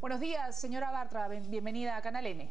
Buenos días, señora Bartra, bienvenida a Canal N.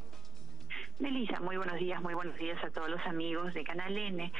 Melissa, muy buenos días, muy buenos días a todos los amigos de Canal N.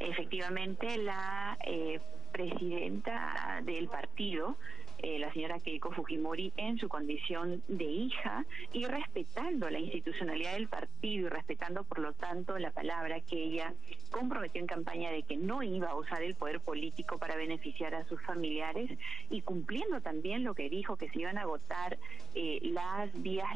Efectivamente, la eh, presidenta del partido eh, la señora Keiko Fujimori en su condición de hija y respetando la institucionalidad del partido y respetando por lo tanto la palabra que ella comprometió en campaña de que no iba a usar el poder político para beneficiar a sus familiares y cumpliendo también lo que dijo que se iban a agotar eh, las vías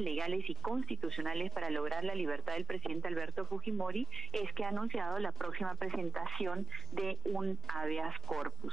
legales y constitucionales para lograr la libertad del presidente Alberto Fujimori es que ha anunciado la próxima presentación de un habeas corpus.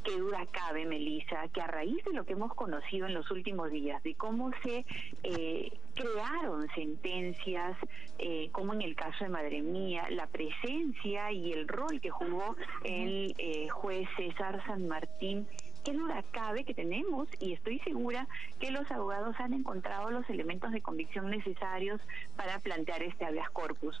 Qué duda cabe, Melissa, que a raíz de lo que hemos conocido en los últimos días, de cómo se eh, crearon sentencias, eh, como en el caso de Madre Mía, la presencia y el rol que jugó el eh, juez César San Martín, qué duda cabe que tenemos y estoy segura que los abogados han encontrado los elementos de convicción necesarios para plantear este habeas corpus.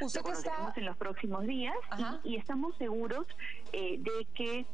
Lo conoceremos en los próximos días y, estamos seguros de que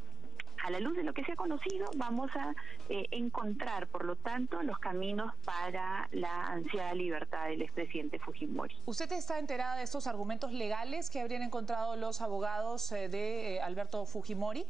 a la luz de lo que se ha conocido, vamos a eh, encontrar, por lo tanto, los caminos para la ansiada libertad del expresidente Fujimori. ¿Usted está enterada de estos argumentos legales que habrían encontrado los abogados eh, de eh, Alberto Fujimori?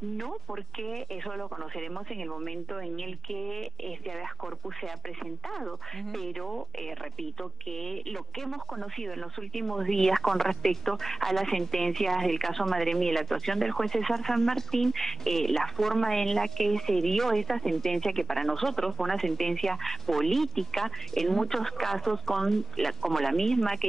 No, porque eso lo conoceremos en el momento en el que este habeas corpus sea presentado. Pero eh, repito que lo que hemos conocido en los últimos días con respecto a las sentencias del caso Madre Mía, la actuación del juez César San Martín, eh, la forma en la que se dio esta sentencia, que para nosotros fue una sentencia política, en muchos casos con la, como la misma que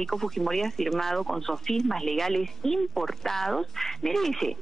Keiko Fujimori ha firmado con sofismas legales importados, merece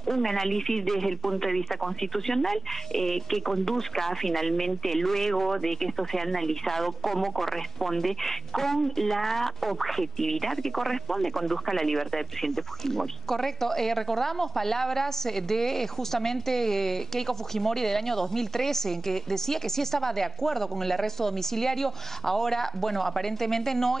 un análisis desde el punto de vista constitucional eh, que conduzca finalmente luego de que esto sea analizado como corresponde con la objetividad que corresponde conduzca a la libertad del presidente Fujimori. Correcto. Eh, recordamos palabras eh, de justamente Keiko Fujimori del año 2013 en que decía que sí estaba de acuerdo con el arresto domiciliario. Ahora, bueno, aparentemente no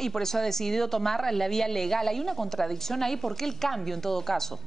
y por eso ha decidido tomar la vía legal. Hay una contradicción ahí. ¿Por qué el cambio en todo caso?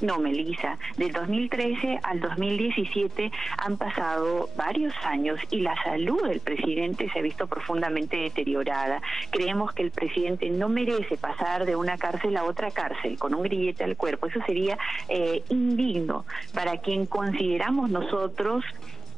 No, Melissa, del 2013 al 2017 han pasado varios años y la salud del presidente se ha visto profundamente deteriorada. Creemos que el presidente no merece pasar de una cárcel a otra cárcel con un grillete al cuerpo. Eso sería eh, indigno para quien consideramos nosotros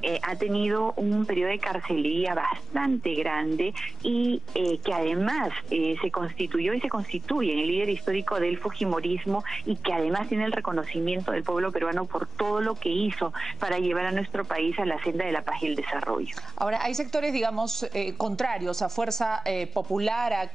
eh, ha tenido un periodo de carcelería bastante grande y eh, que además eh, se constituyó y se constituye en el líder histórico del Fujimorismo y que además tiene el reconocimiento del pueblo peruano por todo lo que hizo para llevar a nuestro país a la senda de la paz y el desarrollo. Ahora, hay sectores, digamos, contrarios a Fuerza Popular, a,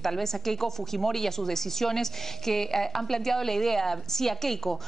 tal vez a Keiko Fujimori y a sus decisiones, que han planteado la idea, si a Keiko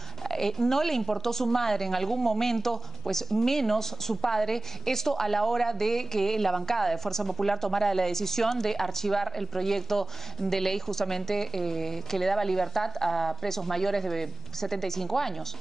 no le importó su madre en algún momento, pues menos su padre, esto a la hora de que la bancada de Fuerza Popular tomara la decisión de archivar el proyecto de ley justamente eh, que le daba libertad a presos mayores de 75 años.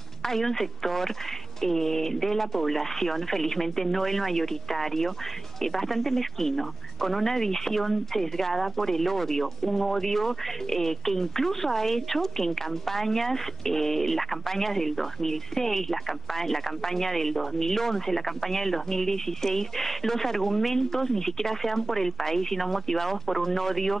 Hay un sector eh, de la población, felizmente no el mayoritario, eh, bastante mezquino, con una visión sesgada por el odio, un odio eh, que incluso ha hecho que en campañas, las campañas del 2006, la, la campaña del 2011, la campaña del 2016, los argumentos ni siquiera sean por el país, sino motivados por un odio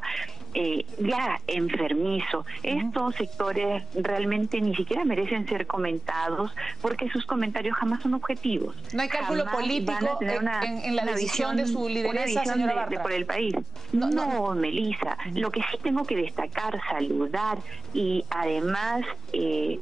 ya enfermizo. Estos sectores realmente ni siquiera merecen ser comentados porque sus comentarios jamás son objetivos. No hay cálculo político en, la decisión de su lideresa, señora de, por el país. No, no, Melissa. Lo que sí tengo que destacar, saludar y además eh,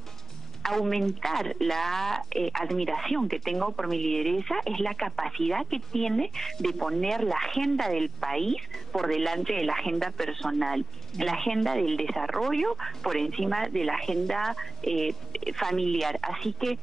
aumentar la eh, admiración que tengo por mi lideresa es la capacidad que tiene de poner la agenda del país por delante de la agenda personal, la agenda del desarrollo por encima de la agenda eh, familiar. Así que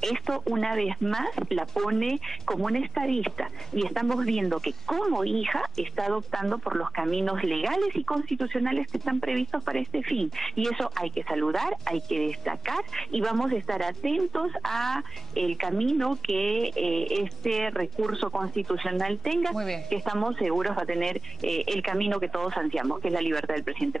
esto una vez más la pone como una estadista y estamos viendo que como hija está adoptando por los caminos legales y constitucionales que están previstos para este fin. Y eso hay que saludar, hay que destacar y vamos a estar atentos a el camino que eh, este recurso constitucional tenga, que estamos seguros va a tener eh, el camino que todos ansiamos, que es la libertad del presidente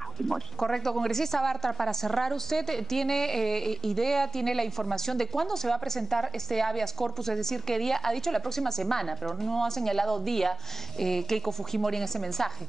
Fujimori. Correcto, congresista Bartra, para cerrar, ¿usted tiene eh, idea, tiene la información de cuándo se va a presentar presentar este habeas corpus, es decir, qué día, ha dicho la próxima semana, pero no ha señalado día eh, Keiko Fujimori en ese mensaje.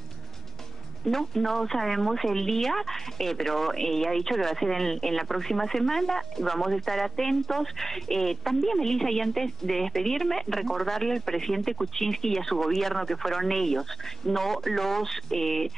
No, no sabemos el día, eh, pero ella ha dicho que va a ser en, la próxima semana. Vamos a estar atentos. Eh, también, Elisa, y antes de despedirme, recordarle al presidente Kuczynski y a su gobierno que fueron ellos, no los eh,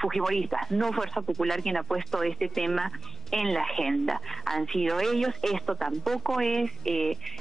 fujimoristas, no Fuerza Popular quien ha puesto este tema en la agenda. Han sido ellos. Esto tampoco es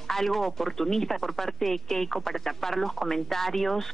algo oportunista por parte de Keiko para tapar los comentarios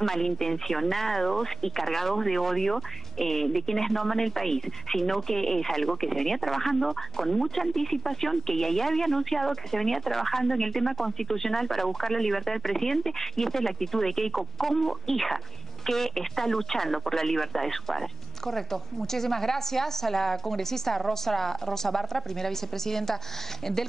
malintencionados y cargados de odio eh, de quienes norman el país, sino que es algo que se venía trabajando con mucha anticipación, que ya, ya había anunciado que se venía trabajando en el tema constitucional para buscar la libertad del presidente, y esta es la actitud de Keiko como hija que está luchando por la libertad de su padre. Correcto. Muchísimas gracias a la congresista Rosa, Rosa Bartra, primera vicepresidenta del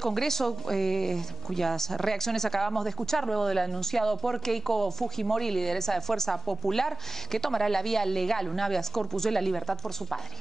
Congreso, eh, cuyas reacciones acabamos de escuchar luego del anunciado por Keiko Fujimori, lideresa de Fuerza Popular, que tomará la vía legal, un habeas corpus de la libertad por su padre.